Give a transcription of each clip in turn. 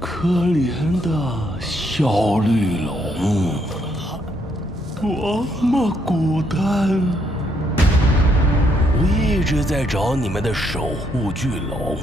可怜的小绿龙，多么孤单！我一直在找你们的守护巨龙，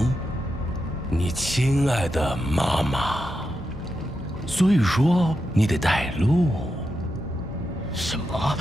你亲爱的妈妈。所以说，你得带路。什么？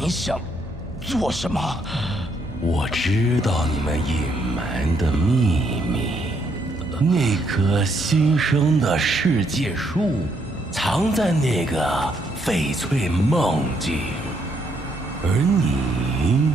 你想做什么？我知道你们隐瞒的秘密。那棵新生的世界树，藏在那个翡翠梦境，而你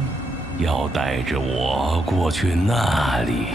要带着我过去那里。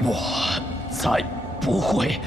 我才不会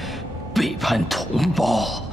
背叛同胞。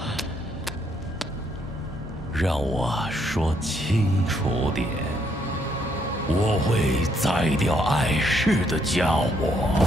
让我说清楚点，我会宰掉碍事的家伙，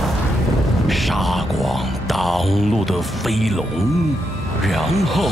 杀光挡路的飞龙，然后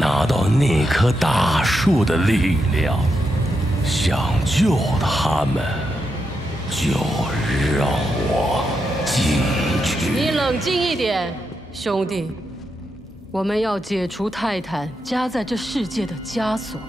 拿到那棵大树的力量，想救他们，就让我进去。你冷静一点，兄弟。我们要解除泰坦加在这世界的枷锁，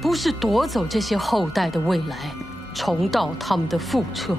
不是夺走这些后代的未来，重蹈他们的覆辙。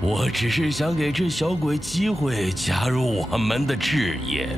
我只是想给这小鬼机会加入我们的志业，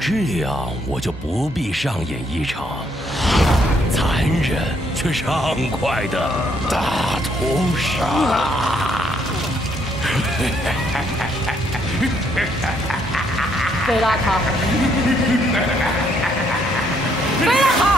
这样我就不必上演一场残忍却畅快的大屠杀。贝拉塔，贝拉塔，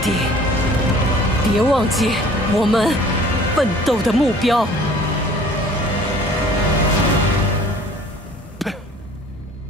弟，别忘记我们奋斗的目标。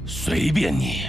随便你，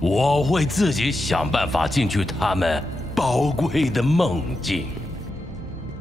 我会自己想办法进去他们宝贵的梦境，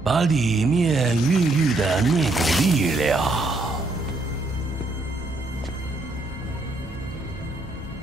把里面孕育的那股力量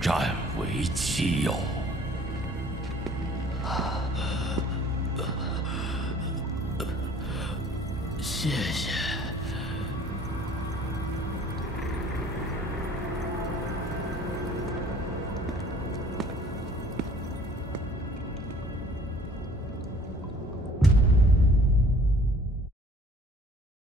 占为己有。谢谢。